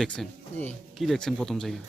দেখছেন? কি দেখছেন প্রথম জায়গায়?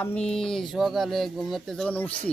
আমি সকালে ঘুমাতে যখন উঠছি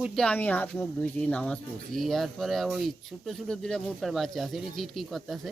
উঠে আমি হাত মুখ ধুইছি নামাজ পড়ছি। এরপরে ওই ছোটো ছোটো দুটা মুটার বাচ্চা আছে এটি চিটকি করতেছে।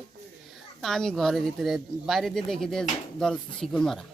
আমি ঘরের ভিতরে বাইরে দিয়ে দেখি দিয়ে দল শিকল মারা।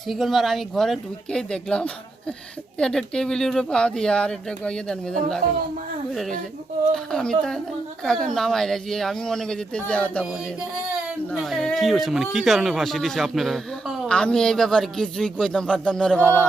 শিকল মার আমি ঘরে ঢুকেই দেখলাম। একটা টেবিলের উপরে পা দিয়ে আর একটা ইয়ে দেন মেদান লাগে। ঘুরে রয়েছে? আমি তা কাকা নামাই রাখছি আমি মনে করি তে যাওয়া তা বলে। কি হয়েছে মানে কি কারণে ফাঁসি দিয়েছে আপনারা? আমি এই ব্যাপারে কিছুই কইতাম পারতাম না রে বাবা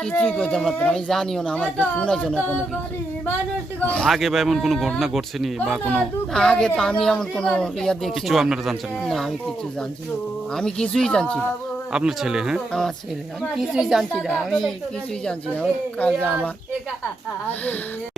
কিছুই কইতাম পারতাম না। আমি জানিও না আমার শোনাইছো না কোনো কিছু। আগে বা এমন কোনো ঘটনা ঘটছেনি বা কোনো আগে তো আমি এমন কোনো ইয়া দেখছি কিছু। আপনারা জানছেন না? না আমি কিছু জানছি না। আমি কিছুই জানছি না। আপনার ছেলে হ্যাঁ? আমার ছেলে আমি কিছুই জানছি না। আমি কিছুই জানছি না। কাজটা আমার।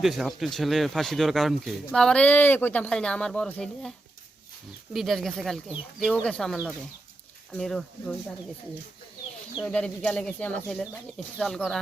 দিয়েছে আপনার ছেলে ফাঁসি দেওয়ার কারণ কি? বাবারে কইতাম পারি না আমার বড় ছেলে বিদেশ গেছে কালকে। দেও গেছে আমার লগে। আমি রো- রবিবারে গেছি। রবিবারে বিকালে গেছি আমার ছেলের বাড়ি স্টল করা।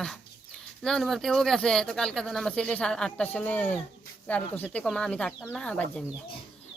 না অনুবার তেও গেছে। তো কালকে তো আমার ছেলে আটটার সময় গাড়ি করছে। তে কমা আমি থাকতাম না বাদ যাবি গে।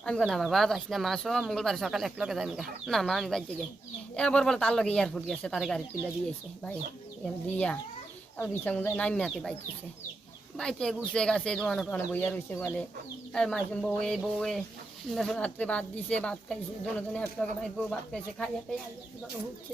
আমি না, বাবা, যাইস না, মা সব মঙ্গলবার সকালে এক লগে যাবি গা। না, মা, আমি বাদ গে এবার বলে, তার লগে এয়ারপোর্ট গেছে, তার গাড়ি তুলে দিয়েছে ভাই দিয়া। আর বিছাং যায় নামিয়াতে বাইতেছে বাইতে ঘুরছে, গাছে দোকানে টোয়ানে বইয়া রয়েছে বলে। আর মাইসুম বউ এই বউ এ রাত্রে ভাত দিছে, ভাত খাইছে দুজনে জনে এক লগে ভাই বউ ভাত খাইছে, খাইয়া খাইয়া হচ্ছে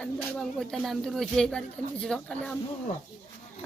আমি তো আর বাবু করতে না আমি তো রয়েছে এই বাড়িতে আমি সকালে আমবো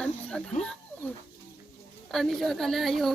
আমি সকালে আমি সকালে আইও।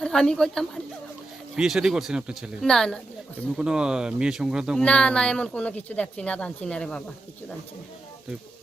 আর আমি করতাম না বিয়ে শাদী করছেন আপনার ছেলে? না না বিয়ে কোনো মেয়ে সংক্রান্ত না না এমন কোনো কিছু দেখছি না জানছি না রে বাবা কিছু জানছি না।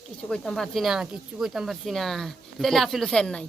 কিছু কইতাম পারছি না কিছু কইতাম পারছি না। চেন্নাই।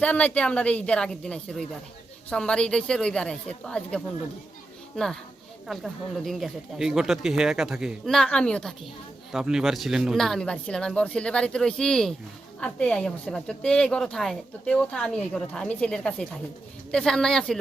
চেন্নাইতে আমরা ঈদের আগের দিন আইসে রবিবারে। সোমবারে ঈদ হয়েছে রবিবারে আইসে তো আজকে পনেরো দিন। না কালকে পনেরো দিন গেছে এই কি হে একা থাকে? না আমিও থাকি। তা আপনি বাড়ি ছিলেন না? আমি বাড়ি ছিলাম আমি বড় ছেলের বাড়িতে রয়েছি। আর তে আইয়া বসে বাড়ি তো এই ঘরে থায় তো তেও থা আমি ওই ঘরে থাই আমি ছেলের কাছেই থাকি। তে চেন্নাই আসিল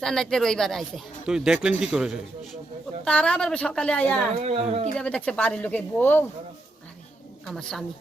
চেন্নাইতে রবিবারে আইসে তো দেখলেন কি করে? তারা আবার সকালে আয়া কীভাবে দেখছে? বাড়ির লোকে বউ। আরে আমার স্বামী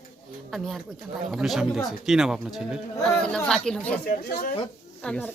আমি আর কইতাম পারি আপনার স্বামী দেখছে। কি নাম আপনার ছেলে আমার নাম শাকিল হোসেন। আমার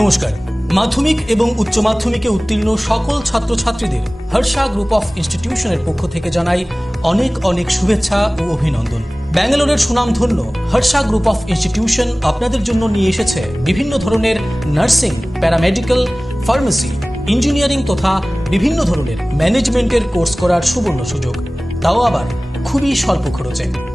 নমস্কার। মাধ্যমিক এবং উচ্চ মাধ্যমিকে উত্তীর্ণ সকল ছাত্রছাত্রীদের হর্ষা গ্রুপ অফ ইনস্টিটিউশনের পক্ষ থেকে জানাই অনেক অনেক শুভেচ্ছা ও অভিনন্দন। ব্যাঙ্গালোরের সুনামধন্য হর্ষা গ্রুপ অফ ইনস্টিটিউশন আপনাদের জন্য নিয়ে এসেছে বিভিন্ন ধরনের নার্সিং, প্যারামেডিক্যাল, ফার্মেসি, ইঞ্জিনিয়ারিং তথা বিভিন্ন ধরনের ম্যানেজমেন্টের কোর্স করার সুবর্ণ সুযোগ। তাও আবার খুবই স্বল্প খরচে।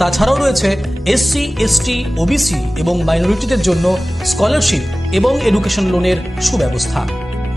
তাছাড়াও রয়েছে এসসি এসটি ওবিসি এবং মাইনরিটিদের জন্য স্কলারশিপ এবং এডুকেশন লোনের সুব্যবস্থা।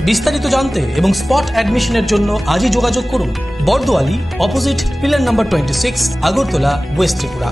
বিস্তারিত জানতে এবং স্পট অ্যাডমিশনের জন্য আজই যোগাযোগ করুন Bordowali opposite pillar number twenty six Agartala west Tripura.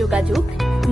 যোগাযোগ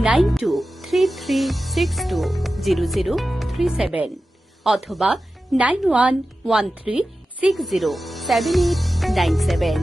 nine two three three six two zero zero three seven অথবা nine one one three six zero seven eight nine seven